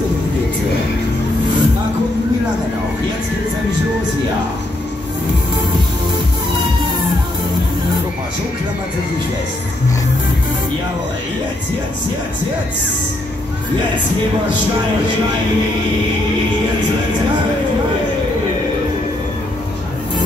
denn bitte? Mal gucken, wie lange noch. Jetzt geht's nämlich los hier. Guck mal, so klammert sie sich fest. Jawohl, jetzt, jetzt, jetzt, jetzt. Jetzt gehen wir Stein, Stein. Jetzt wird's geil.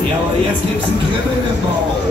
Jawohl, jetzt gibt's ein Kribbeln im Bauch.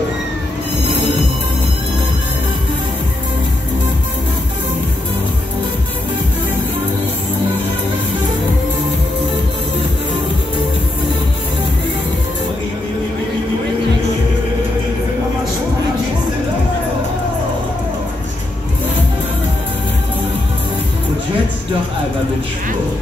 Jetzt doch einmal mit Schwung.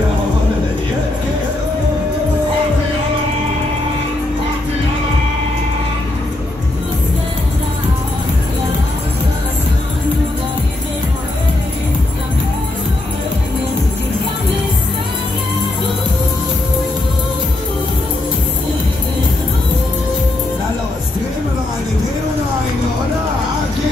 Na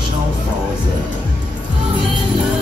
Verschnaufpause.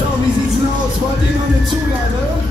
So, wie sieht's denn aus? Wollt ihr noch eine Zugabe?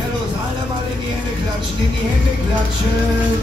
Ja, los, alle mal in die Hände klatschen, in die Hände klatschen.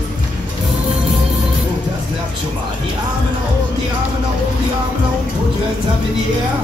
Gut, das klappt schon mal. Die Arme nach oben, die Arme nach oben, die Arme nach oben. Put your hands up in the air.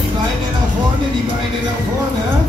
Die Beine nach vorne, die Beine nach vorne.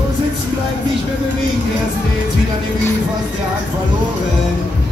So sitzen bleiben, nicht mehr bewegen. Wer ist jetzt wieder den Wheel fast, der hat verloren.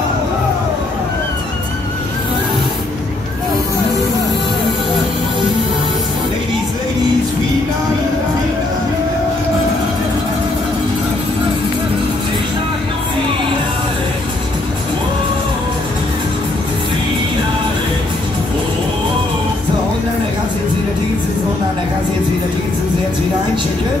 dieses und an der Kasse jetzt wieder Dienst, jetzt wieder einchecken.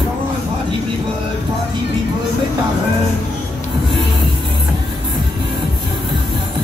Come on, Party People, Party People, mitmachen.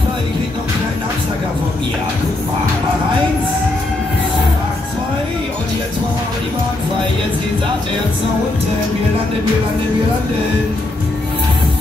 So, ihr kriegt noch einen kleinen Absacker von mir. Guck mal, mal eins, mal zwei und jetzt machen wir die Bahn frei. Jetzt geht's ab, jetzt nach unten. Wir landen, wir landen, wir landen.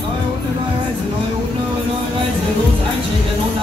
Neue Runde, neue Reise, neue Runde, neue Reise. Los, einchecken und